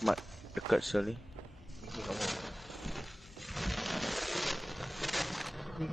Mat dekat sekali Gigi kamu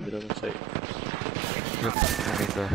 Dia dah side Hari dah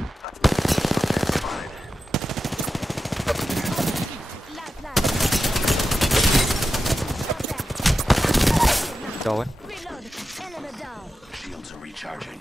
Down. Shields are recharging.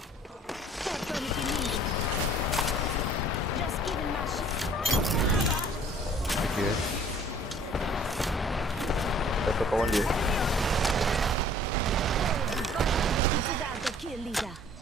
Just giving my shit. Kawan dia.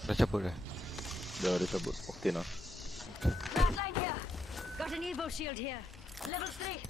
Dah cabut dah. Dah ada cabut. Octane lah. Got an Evo shield here. Level 3.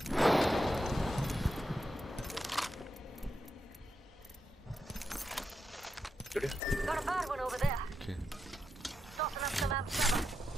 Got a bad one over there. Okay.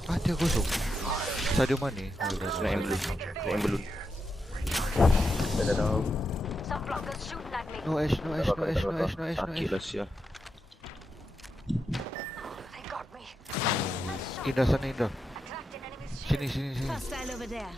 Ah, dia kosong. Stadium mana? Oh, dah Nak yang blue. Nak yang blue. Dah dah dah. Some blockers shooting at me. No ash, no ash, no ash, no ash, no ash, no Sakit ash. lah. They got me. Indra sana Indra. Attracting enemy's shield. Sini, sini, sini. Hostile over there.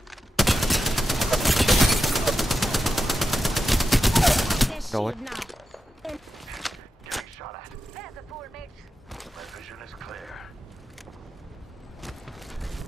There's Go shield on. now. Getting shot at. There's a fool, mate. My vision is clear.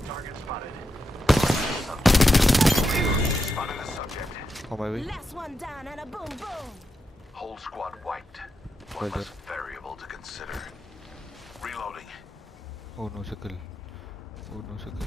Target spotted. Spotted the subject. On my way. Last one down and a boom boom. Whole squad wiped. One less variable to consider. Reloading. Oh no, circle. Oh no, circle.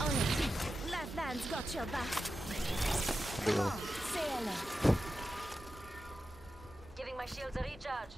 On your feet. Lifelines got your back. Come on, say hello. Giving my shields a recharge.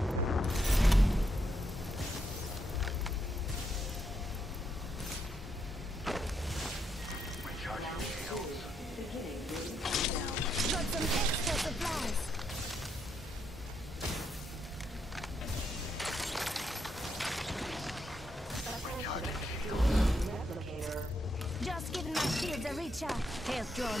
Light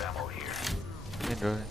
ammo here. Enjoy. To.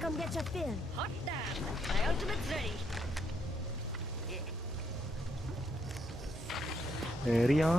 Come get your fill. Hot damn! My ultimate's ready. Area.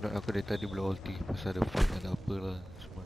Note aku dari tadi belum ulti Pasal ada fight ada apa lah semua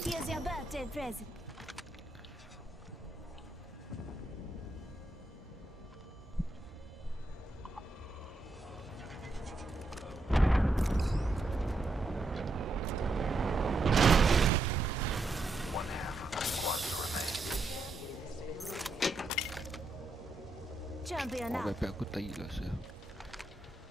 Here's your birthday present. Champion Oh up. aku tai lah saya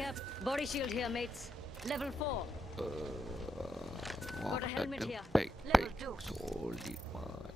cap. Body shield here, mates. Level 4. Wah Got a helmet here. backpack Level two. Solid man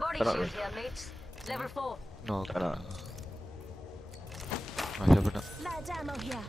Body Tak nak shield here, mates. Level 4. No aku Tak nak. nak Ah siapa nak Light ammo here.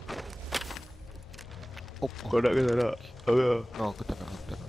Oh, oh. Kau nak ke tak nak? Apa? No aku tak nak aku tak nak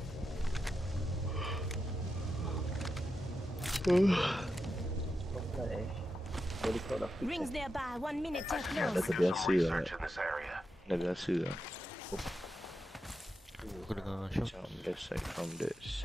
what do you call that? Rings nearby. One minute to close. Maybe I see that. Maybe I see that. Macam this side from this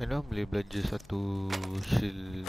Ano boleh just satu shield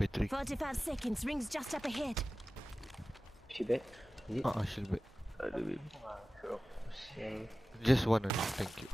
battery 45 seconds rings just up ahead Shield bat? Ah, ah uh, shield bat Aduh Just one only, thank you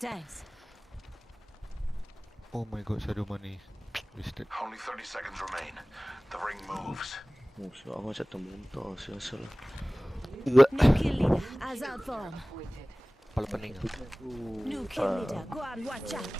Thanks Oh my god, Sadomani money Wasted Only 30 seconds remain. The ring moves. Oh, sebab aku macam termuntah Sial-sial lah. New kill leader. Eyes out for him. Kepala New kill leader. Go on, watch out.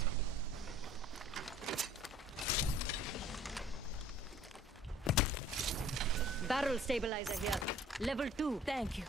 Barrel stabilizer here. Level 2. Thank you.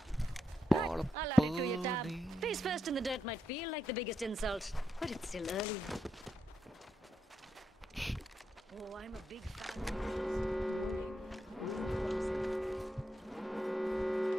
Kepala I'll add it to your tab. Face first in the dirt might feel like the biggest insult, but it's still early. Oh, I'm a big fan.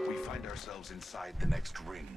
We find ourselves inside the next ring.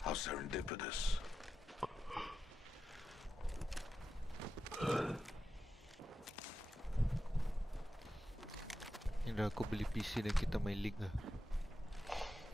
How serendipitous. Ini aku beli PC dan kita main league lah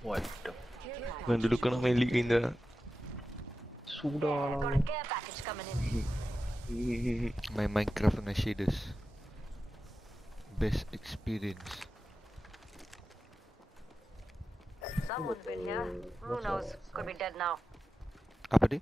What the Bukan dulu kena main league Indra Sudah lah Main Minecraft dengan shaders Best experience Someone's been here. Who knows? Could be dead now. Apa dia?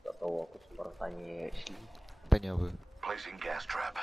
Tak tahu aku sembarang tanya actually Tanya apa? Placing gas trap.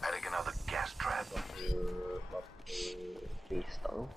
Adding another gas trap. Space tahu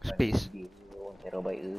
Space? Orang terabyte ke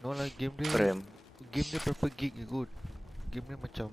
No lah game dia RAM Game dia berapa gig je kot Game dia macam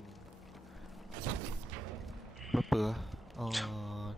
Berapa lah uh,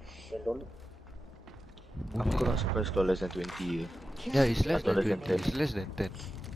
Aku nak sampai store less than 20 je Yeah it's less than less than 20 It's less than 10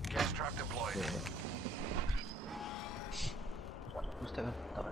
Gas trap deployed. Kan Tak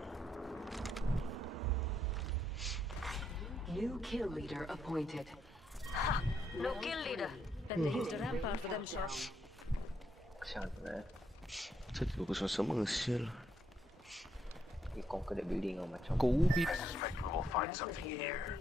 New kill leader appointed. No kill leader. Bet they used a rampart for them shots. Kesian tu lah eh Saya tiba aku sama-sama sial Dia conquer that building lah macam Covid we find something here.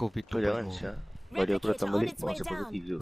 Covid Kau jangan 2.0 sial Body aku datang balik Masa positif je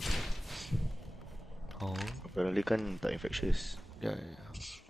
Oh Apparently kan tak infectious Ya ya ya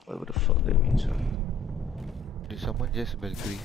Whatever the fuck that means ah. Did someone just Valkyrie?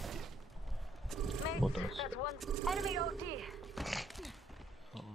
Enemy. Oh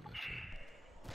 that's it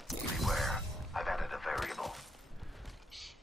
Beware. I've added a variable.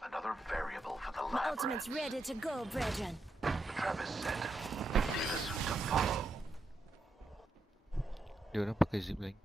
Another variable for the My labyrinth. ultimate's ready to go, brethren. Dia orang pakai zipline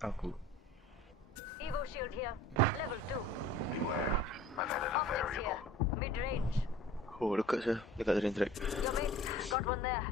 Aku Evo shield here. Level 2. Beware. I've added a Optics variable. here. Mid range. Oh dekat saya Dekat train track Your mate. Got one there.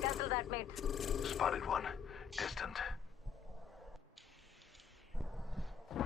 Cancel that, mate. Spotted one. Distant.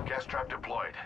Gas trap deployed.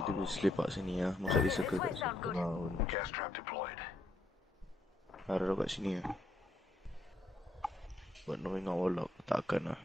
Kita boleh follow. selepak sini lah Masa dia circle kat sini. Deployed. Harap kat sini lah But knowing our luck Takkan lah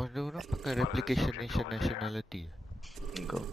Oh dia orang pakai replication nation nationality. Engkau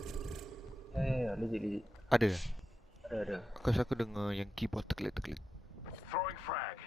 legit legit Ada Ada ada Because aku dengar yang keyboard terklik-terklik Throwing frag.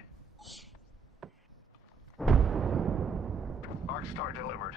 Arcstar delivered.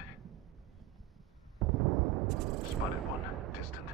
Spotted one. Distant.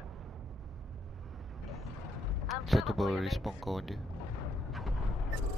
Satu baru you, mate. respawn kawan dia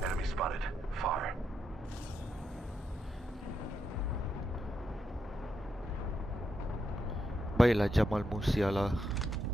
Enemy spotted. Far. Baiklah Jamal Musiala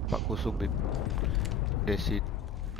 Pak kosong babe. That's it.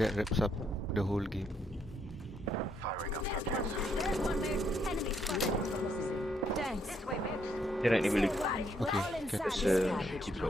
That wraps up the whole game. Dia nak ni beli Okay, okay. There's a... Keep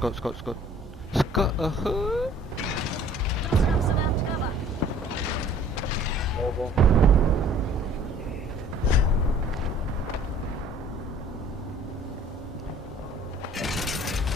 Scott, Scott, Scott, Scott, uh -huh. Up some amp cover. Oh oh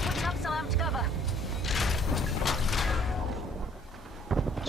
Putting up some amp cover.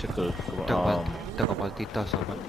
Circle Come Tengah, on tengah multitask amat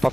Down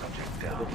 Subject down.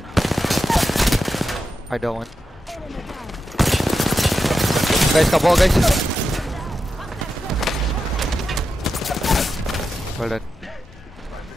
I don't want. Guys, come on guys. Well done.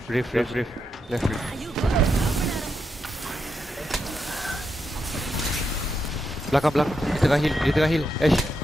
Riff, riff, riff. Left riff. Belakang, belakang. Di tengah hill, di tengah hill. Ash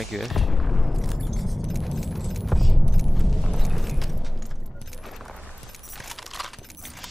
Thank you Ash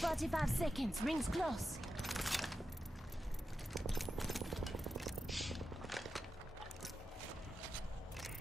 Forty-five seconds. Rings close.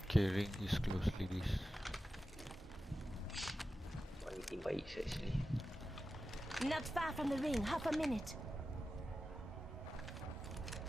Okay ring is close ladies One meeting baik saya actually. Not far from the ring. Half a minute.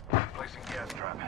Placing gas trap.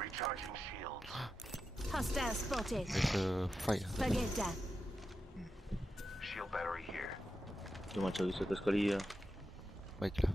Recharging shields. Hostile spotted. There's a fight. Forget that. Shield battery here. Dia macam risau sekali ya. Baiklah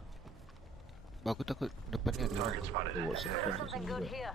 Aku takut depan ni ada Target spotted. Dia buat simpan Something good here.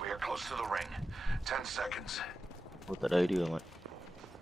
We are close to the ring. Ten seconds. Aku tak ada idea amat.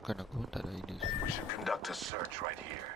Kan aku pun tak ada idea We should conduct a search right here.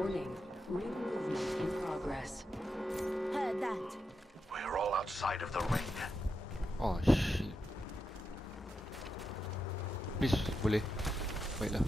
Warning. Ring movement in progress. Heard that. We are all outside of the ring. Oh shit Please boleh Baiklah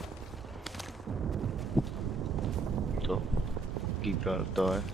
So, Gibraltar eh.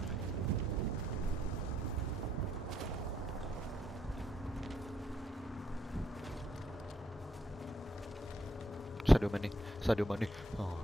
Sadio Mane Sadio Mane oh.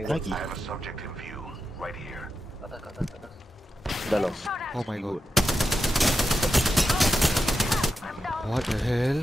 Lagi? I have a subject in view right here. Atas, atas, atas. Dalam. oh my god. What the hell?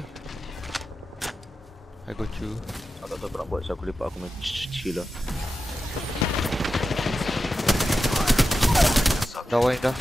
I got you. Aku tak tahu nak buat, so aku lepak aku main chill lah. Dah wine dah.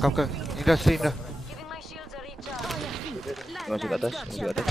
Come, come. Ni dah stream dah. Masuk ke atas, masuk ke atas.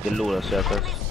Gelo lah saya atas.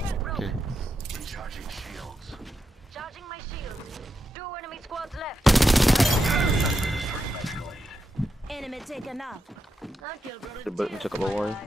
Enemy taken out. The button took up a one.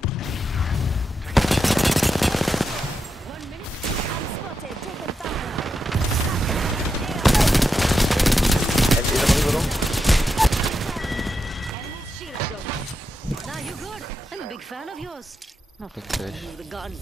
Big fan of yours. Not big fish. The gun.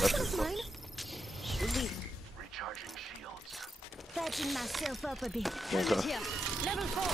That's mine. Recharging shields. Patching myself up a bit. Level four.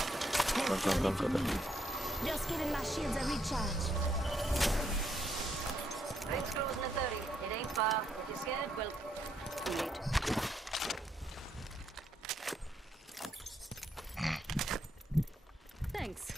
Go, go, go, go, go. Just giving my shields a recharge. Ring's closing at 30. It ain't far. If you're scared, well, too late. Thanks.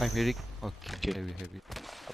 I'm hearing Okay Okay. There we have it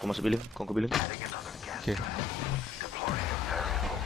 Aku masuk bilik, kau ke bilik. Adding another. Okay Deploying a variable.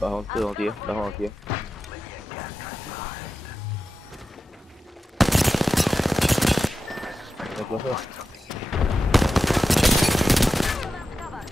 Dah haunter haunter eh. ya. Dah haunter eh. ya.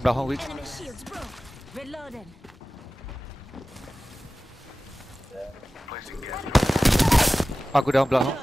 Bravo, Rick. Reloading. Yeah, Aku down belakang.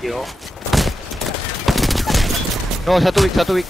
Yo. No, satu week, satu week.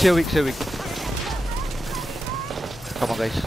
Sia week, sia week. Come on guys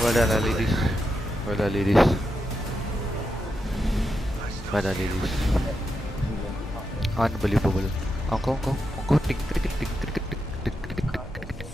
Well done lah ladies Well done ladies Well done ladies Unbelievable Engkau engkau Engkau tik tik tik tik tik tik tik tik tik tik tik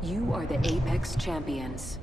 You are the Apex champions.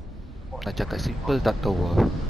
Nak cakap simple tak tahu lah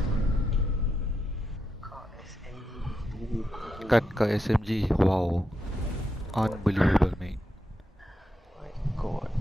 Kan kat SMG Wow Unbelievable mate My god.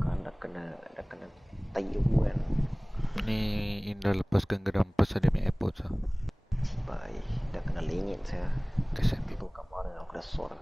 Kan dah kena dah kena tai aku kan. Ni Indah lepaskan geram pasal dia punya airpods lah Cibai. Dah kena lengit saya. Kesian Itu kamar aku dah sor.